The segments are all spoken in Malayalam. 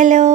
ഹലോ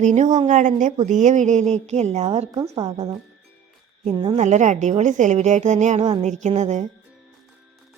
റിനു ഹോങ്കാടന്റെ പുതിയ വീഡിയോയിലേക്ക് എല്ലാവർക്കും സ്വാഗതം. ഇന്നും നല്ലൊരു അടിപൊളി സെലിബ്രിറ്റി ആയിട്ട് തന്നെയാണ് വന്നിരിക്കുന്നത്.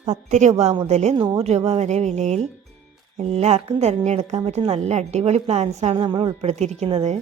പത്ത് രൂപ മുതൽ നൂറ് രൂപ വരെ വിലയിൽ എല്ലാവർക്കും തിരഞ്ഞെടുക്കാൻ പറ്റിയ നല്ല അടിപൊളി പ്ലാൻസാണ് നമ്മൾ ഉൾപ്പെടുത്തിയിരിക്കുന്നത്.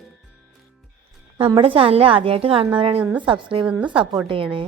നമ്മുടെ ചാനൽ ആദ്യമായിട്ട് കാണുന്നവരാണെങ്കിൽ ഒന്ന് സബ്സ്ക്രൈബ് ഒന്ന് സപ്പോർട്ട് ചെയ്യണേ.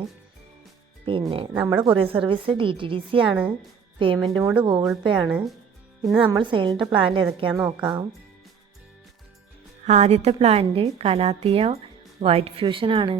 പിന്നെ നമ്മുടെ courier service D T D C ആണ് പേയ്മെന്റ് മോഡ് ഗൂഗിൾ പേ ആണ്. ഇന്ന് നമ്മൾ സെയിലിന്റെ പ്ലാൻ ഏതൊക്കെയാണെന്ന് നോക്കാം. ആദ്യത്തെ പ്ലാന്റ് കലാത്തിയ വൈറ്റ് ഫ്യൂഷനാണ്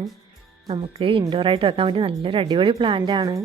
നമുക്ക് ഇൻഡോർ ഇൻഡോറായിട്ട് വെക്കാൻ പറ്റിയ നല്ലൊരു അടിപൊളി പ്ലാന്റാണ്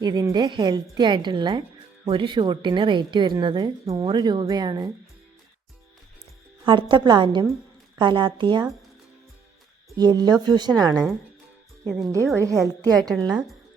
ഇതിന്റെ ഹെൽത്തി ആയിട്ടുള്ള ഒരു ഷൂട്ടിന് റേറ്റ് വരുന്നത് നൂറ് രൂപയാണ്. അടുത്ത പ്ലാന്റും കലാത്തിയ യെല്ലോ ഫ്യൂഷനാണ് ഇതിന്റെ ഒരു ഹെൽത്തി ആയിട്ടുള്ള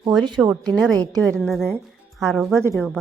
ഒരു ഷോട്ടിന് റേറ്റ് വരുന്നത് അറുപത് രൂപ.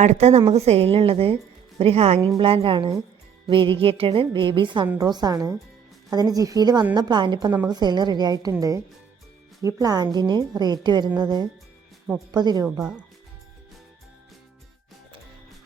അടുത്ത നമുക്ക് സെയിലിനുള്ളത് ഒരു ഹാങ്ങിങ് പ്ലാന്റ് ആണ്. വെരിഗേറ്റഡ് ബേബി സൺറോസ് ആണ്. അതിന് ജിഫിയിൽ വന്ന പ്ലാന്റ് ഇപ്പം നമുക്ക് സെയിലിന് റെഡി ആയിട്ടുണ്ട്. ഈ പ്ലാന്റിന് റേറ്റ് വരുന്നത് മുപ്പത് രൂപ.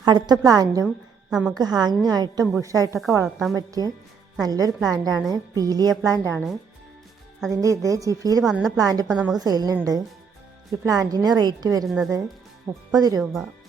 അടുത്ത പ്ലാന്റും നമുക്ക് ഹാങ്ങിങ് ആയിട്ടും ബുഷായിട്ടൊക്കെ വളർത്താൻ പറ്റിയ നല്ലൊരു പ്ലാന്റാണ് പീലിയ പ്ലാന്റ് ആണ്. അതിന്റെ ഇത് ജിഫിയിൽ വന്ന പ്ലാന്റ് ഇപ്പം നമുക്ക് സെയിലിനുണ്ട് ഈ പ്ലാന്റിന് റേറ്റ് വരുന്നത് മുപ്പത് രൂപ.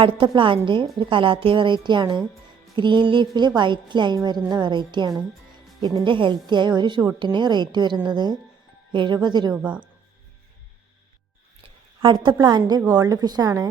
അടുത്ത പ്ലാന്റ് ഒരു കലാത്തിയ വെറൈറ്റിയാണ് ഗ്രീൻ ലീഫിൽ വൈറ്റ് ലൈൻ വരുന്ന വെറൈറ്റിയാണ് ഇതിന്റെ ഹെൽത്തിയായ ഒരു ഷൂട്ടിന് റേറ്റ് വരുന്നത് എഴുപത് രൂപ. അടുത്ത പ്ലാന്റ് ഗോൾഡ് ഫിഷാണ്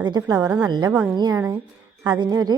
അതിന്റെ ഫ്ലവർ നല്ല ഭംഗിയാണ്. അതിന് ഒരു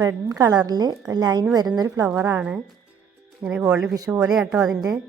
റെഡ് കളറിൽ ലൈൻ വരുന്നൊരു ഫ്ലവറാണ് ഇങ്ങനെ ഗോൾഡ് ഫിഷ് പോലെ കേട്ടോ അതിന്റെ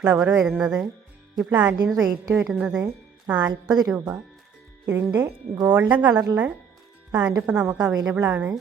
ഫ്ലവർ വരുന്നത്. ഈ പ്ലാന്റിന് റേറ്റ് വരുന്നത് നാൽപ്പത് രൂപ. ഇതിന്റെ ഗോൾഡൻ കളറിൽ പ്ലാന്റ് ഇപ്പോൾ നമുക്ക് അവൈലബിൾ ആണ്.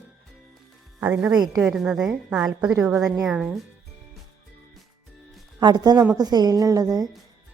അതിന് റേറ്റ് വരുന്നത് നാൽപ്പത് രൂപ തന്നെയാണ്. അടുത്ത നമുക്ക് സെയിലിനുള്ളത്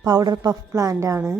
പൗഡർ പഫ് പ്ലാന്റ് ആണ്.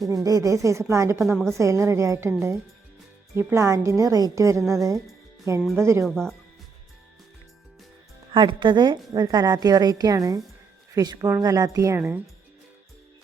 ഇതിന്റെ ഇതേ സൈസ് പ്ലാന്റ് ഇപ്പോൾ നമുക്ക് സെയിലിന് റെഡി ആയിട്ടുണ്ട്. ഈ പ്ലാന്റിന് റേറ്റ് വരുന്നത് എൺപത് രൂപ. അടുത്തത് ഒരു കലാത്തി വെറൈറ്റിയാണ് ഫിഷ് ബോൺ കലാത്തിയാണ്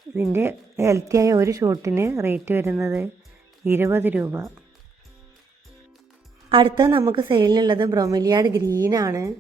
ഇതിന്റെ ഹെൽത്തിയായ ഒരു ഷൂട്ടിന് റേറ്റ് വരുന്നത് ഇരുപത് രൂപ. അടുത്ത നമുക്ക് സെയിലിനുള്ളത് ബ്രൊമിലിയാഡ് ആണ്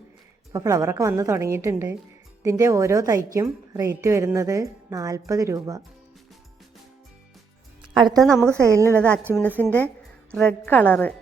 ഇപ്പോൾ ഫ്ലവറൊക്കെ വന്ന് തുടങ്ങിയിട്ടുണ്ട്. ഇതിന്റെ ഓരോ തൈക്കും റേറ്റ് വരുന്നത് നാൽപ്പത് രൂപ. അടുത്ത നമുക്ക് സെയിലിനുള്ളത് അച്ചുമിനസിന്റെ റെഡ് കളറ്.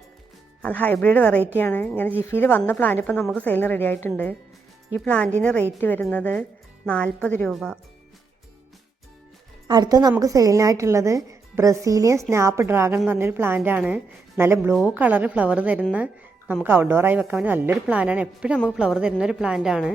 അത് ഹൈബ്രിഡ് വെറൈറ്റിയാണ്. ഇങ്ങനെ ജിഫിയിൽ വന്ന പ്ലാന്റ് ഇപ്പം നമുക്ക് സെയിലിന് റെഡി ആയിട്ടുണ്ട്. ഈ പ്ലാന്റിന് റേറ്റ് വരുന്നത് നാൽപ്പത് രൂപ. അടുത്ത നമുക്ക് സെയിലിനായിട്ടുള്ളത് ബ്രസീലിയൻ സ്നാപ്പ് ഡ്രാഗൺ എന്ന് പറഞ്ഞൊരു പ്ലാന്റ് ആണ്. നല്ല ബ്ലൂ കളർ ഫ്ലവർ തരുന്ന നമുക്ക് ഔട്ട്ഡോറായി വെക്കാൻ വേണ്ടി നല്ലൊരു പ്ലാന്റാണ് എപ്പോഴും നമുക്ക് ഫ്ലവർ തരുന്ന ഒരു പ്ലാന്റ് ആണ്.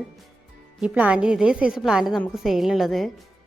ഈ പ്ലാന്റിന് ഇതേ സൈസ് പ്ലാന്റ് നമുക്ക് സെയിലിനുള്ളത്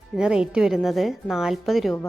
ഇതിന് റേറ്റ് വരുന്നത് നാൽപ്പത് രൂപ.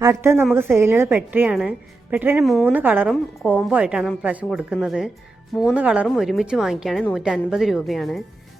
അടുത്തത് നമുക്ക് സെയിലിനുള്ളത് പെട്രിയാണ് പെട്രീന് മൂന്ന് കളറും കോംബോ ആയിട്ടാണ് പ്രാവശ്യം കൊടുക്കുന്നത്. മൂന്ന് കളറും ഒരുമിച്ച് വാങ്ങിക്കുകയാണെങ്കിൽ നൂറ്റൻപത് രൂപയാണ്.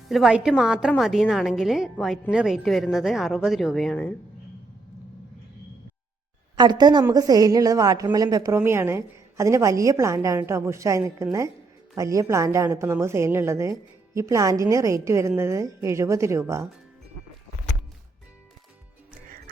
ഇതിൽ വൈറ്റ് മാത്രം മതി എന്നാണെങ്കിൽ വൈറ്റിന് റേറ്റ് വരുന്നത് അറുപത് രൂപയാണ്. അടുത്തത് നമുക്ക് സെയിലിനുള്ളത് വാട്ടർമെലൻ പെപ്പറോമിയാണ് അതിന് വലിയ പ്ലാന്റാണ് കേട്ടോ ബുഷായി നിൽക്കുന്ന. വലിയ പ്ലാന്റാണ് ഇപ്പോൾ നമുക്ക് സെയിലിനുള്ളത് ഈ പ്ലാന്റിന് റേറ്റ് വരുന്നത് എഴുപത് രൂപ.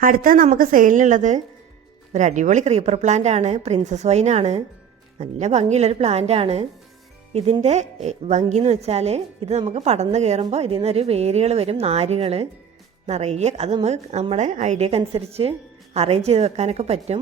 അടുത്ത നമുക്ക് സെയിലിനുള്ളത് ഒരു അടിപൊളി ക്രീപ്പർ പ്ലാന്റ് ആണ്. പ്രിൻസസ് വൈൻ ആണ്. നല്ല ഭംഗിയുള്ളൊരു പ്ലാന്റ് ആണ്. ഇതിന്റെ ഭംഗി എന്ന് വെച്ചാൽ ഇത് നമുക്ക് പടർന്നു കയറുമ്പോൾ ഇതിൽ നിന്നൊരു വേരുകൾ വരും നാരുകൾ നിറയെ അത് നമ്മൾ നമ്മുടെ ഐഡിയക്ക് അനുസരിച്ച് അറേഞ്ച് ചെയ്ത് വെക്കാനൊക്കെ പറ്റും.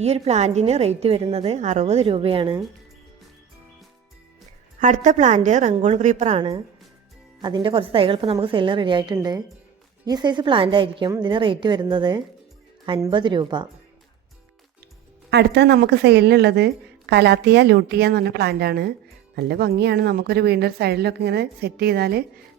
ഈ ഒരു പ്ലാന്റിന് റേറ്റ് വരുന്നത് അറുപത് രൂപയാണ്. അടുത്ത പ്ലാന്റ് റംഗൂൺ ക്രീപ്പറാണ് അതിന്റെ കുറച്ച് തൈകൾ ഇപ്പോൾ നമുക്ക് സെല്ലിന് റെഡി ആയിട്ടുണ്ട്. ഈ സൈസ് പ്ലാന്റ് ആയിരിക്കും ഇതിന് റേറ്റ് വരുന്നത് അൻപത് രൂപ. അടുത്ത നമുക്ക് സെയിലിനുള്ളത് കലാത്തിയ ലൂട്ടിയ എന്ന് പറഞ്ഞ പ്ലാന്റാണ് നല്ല ഭംഗിയാണ്. നമുക്കൊരു വീടിന്റെ സൈഡിലൊക്കെ ഇങ്ങനെ സെറ്റ് ചെയ്താൽ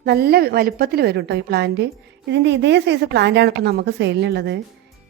നല്ല വലുപ്പത്തിൽ വരും കേട്ടോ ഈ പ്ലാന്റ് ഇതിന്റെ ഇതേ സൈസ് പ്ലാന്റാണ് ഇപ്പോൾ നമുക്ക് സെയിലിനുള്ളത്.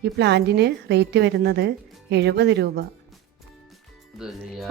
ഈ പ്ലാന്റിന് റേറ്റ് വരുന്നത് എഴുപത് രൂപ.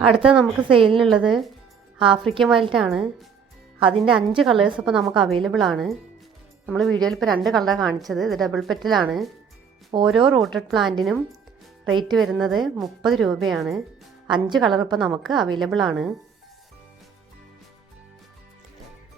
അടുത്ത നമുക്ക് സെയിലിനുള്ളത് ആഫ്രിക്കൻ വൈൽറ്റ് ആണ്. അതിന്റെ അഞ്ച് കളേഴ്സ് ഇപ്പോൾ നമുക്ക് അവൈലബിൾ ആണ്. നമ്മൾ വീഡിയോയിൽ ഇപ്പോൾ രണ്ട് കളറാണ് കാണിച്ചത്. ഇത് ഡബിൾ പെറ്റലാണ് ഓരോ റോട്ടഡ് പ്ലാന്റിനും റേറ്റ് വരുന്നത് മുപ്പത് രൂപയാണ്. അഞ്ച് കളർ ഇപ്പോൾ നമുക്ക് അവൈലബിൾ ആണ്.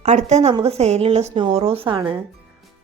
അടുത്ത നമുക്ക് സെയിലിലുള്ള സ്നോ റോസ് ആണ്.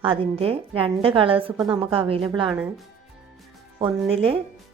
അതിന്റെ രണ്ട് കളേഴ്സ് ഇപ്പോൾ നമുക്ക് അവൈലബിൾ ആണ്. ഒന്നിൽ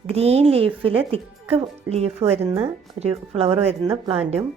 ഗ്രീൻ ലീഫിൽ തിക്ക് ലീഫ് വരുന്ന ഒരു ഫ്ലവർ വരുന്ന പ്ലാന്റും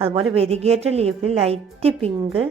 അതുപോലെ വെരിഗേറ്റഡ് ലീഫിൽ ലൈറ്റ് പിങ്ക്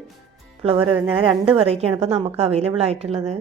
ഫ്ലവർ വരുന്ന രണ്ട് വെറൈറ്റിയാണ് ഇപ്പോൾ നമുക്ക് അവൈലബിൾ ആയിട്ടുള്ളത്.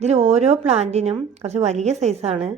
ഇതിൽ ഓരോ പ്ലാന്റിനും കുറച്ച് വലിയ സൈസാണ്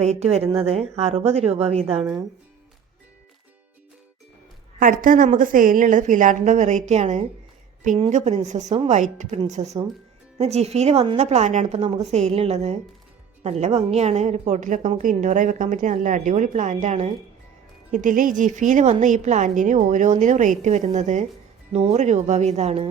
റേറ്റ് വരുന്നത്. അറുപത് രൂപ വീതമാണ്. അടുത്ത നമുക്ക് സെയിലിലുള്ളത് ഫിലാഡിന്റെ വെറൈറ്റിയാണ്. പിങ്ക് പ്രിൻസസും വൈറ്റ് പ്രിൻസസും. ഇത് ജിഫിയിൽ വന്ന പ്ലാന്റാണ് ഇപ്പോൾ നമുക്ക് സെയിലിനുള്ളത് നല്ല ഭംഗിയാണ്. ഒരു പോട്ടിലൊക്കെ നമുക്ക് ഇൻഡോറായി വെക്കാൻ പറ്റിയ നല്ല അടിപൊളി പ്ലാന്റാണ് ഇതിൽ ജിഫിയിൽ വന്ന ഈ പ്ലാന്റിന് ഓരോന്നിനും റേറ്റ് വരുന്നത് നൂറ് രൂപ വീതമാണ്.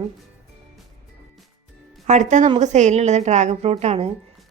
അടുത്ത നമുക്ക് സെയിലിനുള്ളത് ഡ്രാഗൺ ഫ്രൂട്ടാണ്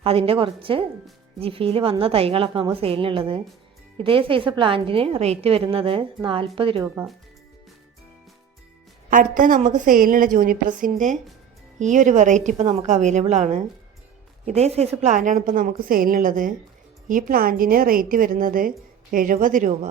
അതിന്റെ കുറച്ച് ജിഫിയിൽ വന്ന തൈകളൊക്കെ നമുക്ക് സെയിലിനുള്ളത് ഇതേ സൈസ് പ്ലാന്റിന് റേറ്റ് വരുന്നത് നാൽപ്പത് രൂപ. അടുത്ത നമുക്ക് സെയിലിനുള്ള ജൂനിപ്രസിന്റെ ഈ ഒരു വെറൈറ്റി ഇപ്പോൾ നമുക്ക് അവൈലബിൾ ആണ്. ഇതേ സൈസ് പ്ലാന്റാണ് ഇപ്പോൾ നമുക്ക് സെയിലിനുള്ളത് ഈ പ്ലാന്റിന് റേറ്റ് വരുന്നത് എഴുപത് രൂപ.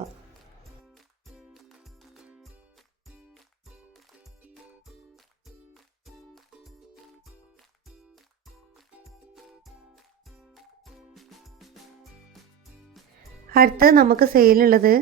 അടുത്തത് നമുക്ക് സെയിലുള്ളത്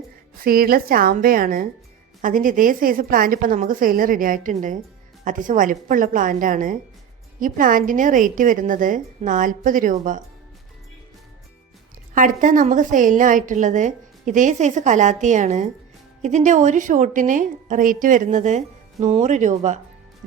സീഡ്ലെസ് ചാമ്പയാണ് അതിന്റെ ഇതേ സൈസ് പ്ലാന്റ് ഇപ്പോൾ നമുക്ക് സെയിലിന് റെഡി ആയിട്ടുണ്ട്. അത്യാവശ്യം വലിപ്പമുള്ള പ്ലാന്റാണ് ഈ പ്ലാന്റിന് റേറ്റ് വരുന്നത് നാൽപ്പത് രൂപ. അടുത്ത നമുക്ക് സെയിലിനായിട്ടുള്ളത് ഇതേ സൈസ് കലാത്തിയാണ്. ഇതിന്റെ ഒരു ഷൂട്ടിന് റേറ്റ് വരുന്നത് നൂറ് രൂപ.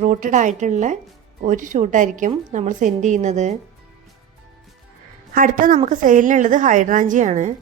റൂട്ടഡ് ആയിട്ടുള്ള ഒരു ഷൂട്ടായിരിക്കും നമ്മൾ സെൻഡ് ചെയ്യുന്നത്. അടുത്ത നമുക്ക് സെയിലിനുള്ളത് ഹൈഡ്രാഞ്ചിയാണ്.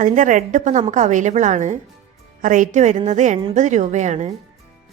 അതിന്റെ റെഡ് ഇപ്പോൾ നമുക്ക് അവൈലബിൾ ആണ്. റേറ്റ് വരുന്നത് എൺപത് രൂപയാണ്.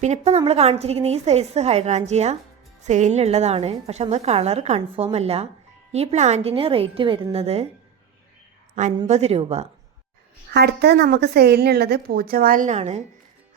പിന്നെ ഇപ്പോൾ നമ്മൾ കാണിച്ചിരിക്കുന്ന ഈ സൈസ് ഹൈഡ്രാഞ്ചിയ സെയിലിനുള്ളതാണ് പക്ഷെ നമ്മൾ കളർ കൺഫേം അല്ല. ഈ പ്ലാന്റിന് റേറ്റ് വരുന്നത് അൻപത് രൂപ. അടുത്തത് നമുക്ക് സെയിലിനുള്ളത് പൂച്ചവാലിനാണ്.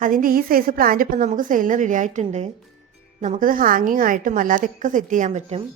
അതിന്റെ ഈ സൈസ് പ്ലാന്റ് ഇപ്പം നമുക്ക് സെയിലിന് റെഡി ആയിട്ടുണ്ട്. നമുക്കത് ഹാങ്ങിങ് ആയിട്ടും അല്ലാതെയൊക്കെ സെറ്റ് ചെയ്യാൻ പറ്റും.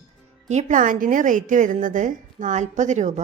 ഈ പ്ലാന്റിന് റേറ്റ് വരുന്നത് നാൽപ്പത് രൂപ.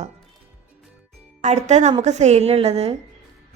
അടുത്തത് നമുക്ക് സെയിലിനുള്ളത്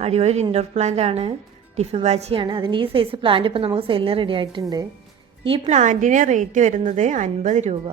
അടിപൊളി ഇൻഡോർ പ്ലാന്റ് ആണ്. ടിഫിൻ ബാച്ചിയാണ് അതിന്റെ ഈ സൈസ് പ്ലാന്റ് ഇപ്പം നമുക്ക് സെയിലിന് റെഡി ആയിട്ടുണ്ട്. ഈ പ്ലാന്റിന് റേറ്റ് വരുന്നത് അൻപത് രൂപ.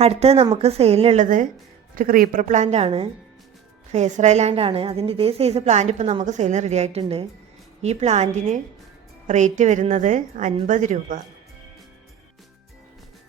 അടുത്തത് നമുക്ക് സെയിലുള്ളത് ഒരു ക്രീപ്പർ പ്ലാന്റ് ആണ്. ഫേസർ ഐലാൻഡ് ആണ്. അതിന്റെ ഇതേ സൈസ് പ്ലാന്റ് ഇപ്പോൾ നമുക്ക് സെയിലിന് റെഡി ആയിട്ടുണ്ട്. ഈ പ്ലാന്റിന് റേറ്റ് വരുന്നത് അൻപത് രൂപ.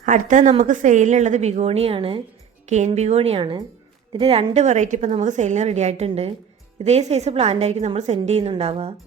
അടുത്തത് നമുക്ക് സെയിലിനുള്ളത് ബിഗോണിയാണ് കേൻ ബിഗോണിയാണ് ഇതിന്റെ രണ്ട് വെറൈറ്റി ഇപ്പോൾ നമുക്ക് സെയിലിന് റെഡി ആയിട്ടുണ്ട്. ഇതേ സൈസ് പ്ലാന്റ് ആയിരിക്കും നമ്മൾ സെൻഡ് ചെയ്യുന്നുണ്ടാവുക.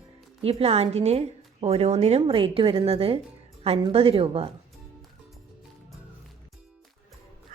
ഈ പ്ലാന്റിന് ഓരോന്നിനും റേറ്റ് വരുന്നത് അൻപത് രൂപ.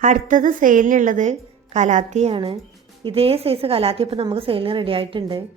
അടുത്തത് സെയിലിനുള്ളത് കലാത്തിയാണ്. ഇതേ സൈസ് കലാത്തി ഇപ്പോൾ നമുക്ക് സെയിലിന് റെഡി ആയിട്ടുണ്ട്.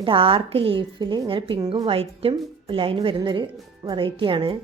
ഡാർക്ക് ലീഫിൽ ഇങ്ങനെ പിങ്കും വൈറ്റും ലൈൻ വരുന്നൊരു വെറൈറ്റിയാണ്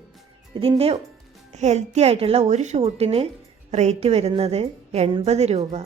ഇതിന്റെ ഹെൽത്തി ആയിട്ടുള്ള ഒരു ഷൂട്ടിന് റേറ്റ് വരുന്നത് എൺപത് രൂപ.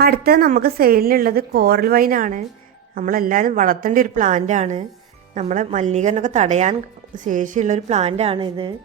അടുത്ത നമുക്ക് സെയിലിനുള്ളത് കോറൽ വൈനാണ്. നമ്മളെല്ലാവരും വളർത്തേണ്ട ഒരു പ്ലാന്റാണ് നമ്മളെ മലിനീകരണമൊക്കെ തടയാൻ ശേഷിയുള്ള ഒരു പ്ലാന്റാണ് ഇത്.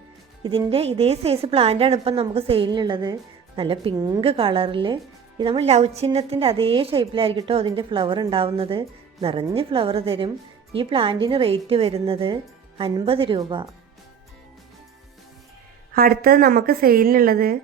ഇതിന്റെ ഇതേ സൈസ് പ്ലാന്റാണ് ഇപ്പം നമുക്ക് സെയിലിനുള്ളത് നല്ല പിങ്ക് കളറിൽ ഇത് നമ്മൾ ലവ് ചിഹ്നത്തിന്റെ അതേ ഷേപ്പിലായിരിക്കും കേട്ടോ അതിന്റെ ഫ്ലവർ ഉണ്ടാവുന്നത്. നിറഞ്ഞ് ഫ്ലവർ തരും. ഈ പ്ലാന്റിന് റേറ്റ് വരുന്നത് അൻപത് രൂപ. അടുത്തത് നമുക്ക് സെയിലിനുള്ളത്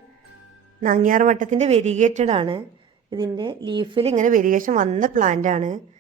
നങ്ങിയാർ വട്ടത്തിന്റെ വെരിഗേറ്റഡ് ആണ്. ഇതിന്റെ ലീഫിൽ ഇങ്ങനെ വെരിഗേഷൻ വന്ന പ്ലാന്റ് ആണ്.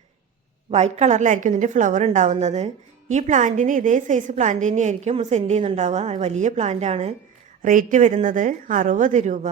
വൈറ്റ് കളറിലായിരിക്കും ഇതിന്റെ ഫ്ലവർ ഉണ്ടാവുന്നത്. ഈ പ്ലാന്റിന് ഇതേ സൈസ് പ്ലാന്റ് തന്നെയായിരിക്കും നമ്മൾ സെൻഡ് ചെയ്യുന്നുണ്ടാവുക. വലിയ പ്ലാന്റ് ആണ്. റേറ്റ് വരുന്നത് അറുപത് രൂപ.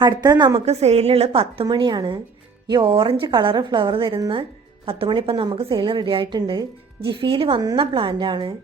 അടുത്തത് നമുക്ക് സെയിലിനുള്ള പത്ത് മണിയാണ്. ഈ ഓറഞ്ച് കളർ ഫ്ലവർ തരുന്ന പത്ത് മണി ഇപ്പം നമുക്ക് സെയിൽ റെഡി ആയിട്ടുണ്ട്. ജിഫിയിൽ വന്ന പ്ലാന്റ് ആണ്.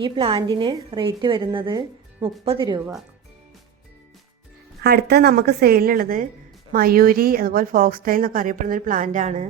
ഈ പ്ലാന്റിന് റേറ്റ് വരുന്നത് മുപ്പത് രൂപ. അടുത്ത നമുക്ക് സെയിലിനുള്ളത് മയൂരി അതുപോലെ ഫോക്സ് സ്റ്റൈൽ എന്നൊക്കെ അറിയപ്പെടുന്ന ഒരു പ്ലാന്റ് ആണ്.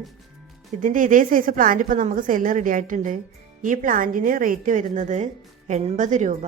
ഇതിന്റെ ഇതേ സൈസ് പ്ലാന്റ് ഇപ്പോൾ നമുക്ക് സെല്ലിന് റെഡി ആയിട്ടുണ്ട്. ഈ പ്ലാന്റിന് റേറ്റ് വരുന്നത് എൺപത് രൂപ.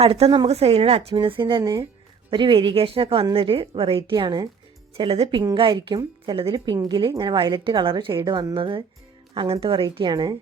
അടുത്ത നമുക്ക് സെയിലിന്റെ അച്മിനസിന്റെ തന്നെ ഒരു വേരിയേഷനൊക്കെ വന്നൊരു വെറൈറ്റിയാണ് ചിലത് പിങ്ക് ആയിരിക്കും ചിലതിൽ പിങ്കിൽ ഇങ്ങനെ വയലറ്റ് കളർ ഷെയ്ഡ് വന്നത് അങ്ങനത്തെ വെറൈറ്റിയാണ്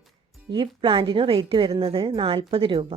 ഈ പ്ലാന്റിന് റേറ്റ് വരുന്നത് നാൽപ്പത് രൂപ.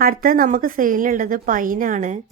അടുത്ത നമുക്ക് സെയിലിനുള്ളത് പൈനാണ്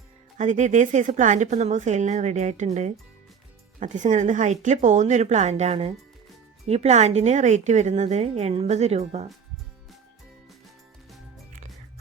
അതിന്റെ ഇതേ സൈസ് പ്ലാന്റ് ഇപ്പം നമുക്ക് സെയിലിന് റെഡി ആയിട്ടുണ്ട്. അത്യാവശ്യം ഇങ്ങനെ ഹൈറ്റിൽ പോകുന്ന ഒരു പ്ലാന്റ് ആണ്. ഈ പ്ലാന്റിന് റേറ്റ് വരുന്നത് എൺപത് രൂപ.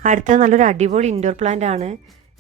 അടുത്ത നല്ലൊരു അടിപൊളി ഇൻഡോർ പ്ലാന്റ് ആണ്.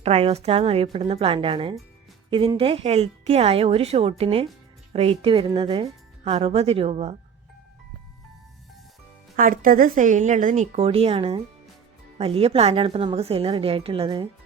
ട്രയോസ്റ്റാർ എന്നറിയപ്പെടുന്ന പ്ലാന്റ് ആണ്. ഇതിന്റെ ഹെൽത്തി ആയ ഒരു ഷോട്ടിന് റേറ്റ് വരുന്നത് അറുപത് രൂപ. അടുത്തത് സെയിലിനുള്ളത് നിക്കോഡിയാണ് വലിയ പ്ലാന്റാണ് ഇപ്പോൾ നമുക്ക് സെയിലിന് റെഡി ആയിട്ടുള്ളത്.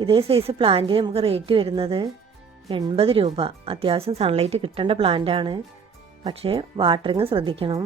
ഇതേ സൈസ് പ്ലാന്റിന് നമുക്ക് റേറ്റ് വരുന്നത് എൺപത് രൂപ. അത്യാവശ്യം സൺലൈറ്റ് കിട്ടേണ്ട പ്ലാന്റാണ് പക്ഷേ വാട്ടറിങ് ശ്രദ്ധിക്കണം.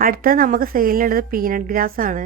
അടുത്തത് നമുക്ക് സെയിലിനുള്ളത് പീനട്ട് ഗ്രാസ് ആണ്.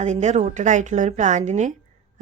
അതിന്റെ റൂട്ടഡ് ആയിട്ടുള്ള ഒരു പ്ലാന്റിന്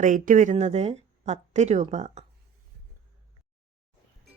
റേറ്റ് വരുന്നത് പത്ത് രൂപ.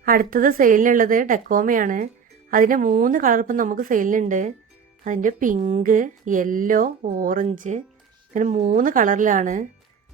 അടുത്തത് സെയിലിനുള്ളത് ഡെക്കോമയാണ് അതിന്റെ മൂന്ന് കളർ ഇപ്പം നമുക്ക് സെയിലുണ്ട് അതിന്റെ പിങ്ക് യെല്ലോ ഓറഞ്ച് അങ്ങനെ മൂന്ന് കളറിലാണ്.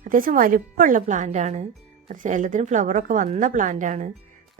അത്യാവശ്യം വലുപ്പമുള്ള പ്ലാന്റ് ആണ്. അത്യാവശ്യം എല്ലാത്തിനും ഫ്ലവറൊക്കെ വന്ന പ്ലാന്റ് ആണ്.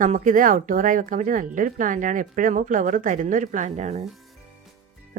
നമുക്കിത് ഔട്ട്ഡോറായി വെക്കാൻ പറ്റിയ നല്ലൊരു പ്ലാന്റ് ആണ്. എപ്പോഴും നമുക്ക് ഫ്ലവർ തരുന്ന ഒരു പ്ലാന്റ് ആണ്.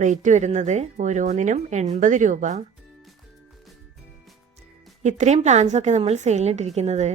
റേറ്റ് വരുന്നത് ഓരോന്നിനും എൺപത് രൂപ. ഇത്രയും പ്ലാന്റ്സൊക്കെ നമ്മൾ സെയിലിനിട്ടിരിക്കുന്നത്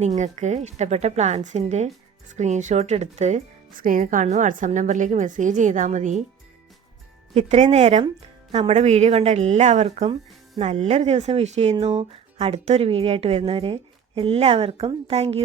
നിങ്ങൾക്ക് ഇഷ്ടപ്പെട്ട പ്ലാൻസിന്റെ സ്ക്രീൻഷോട്ട് എടുത്ത് സ്ക്രീനിൽ കാണുന്ന വാട്സാപ്പ് നമ്പറിലേക്ക് മെസ്സേജ് ചെയ്താൽ മതി. ഇത്രയും നേരം നമ്മുടെ വീഡിയോ കണ്ട എല്ലാവർക്കും നല്ലൊരു ദിവസം വിഷ് ചെയ്യുന്നു. അടുത്തൊരു വീഡിയോ ആയിട്ട് വരുന്നവരെ എല്ലാവർക്കും താങ്ക്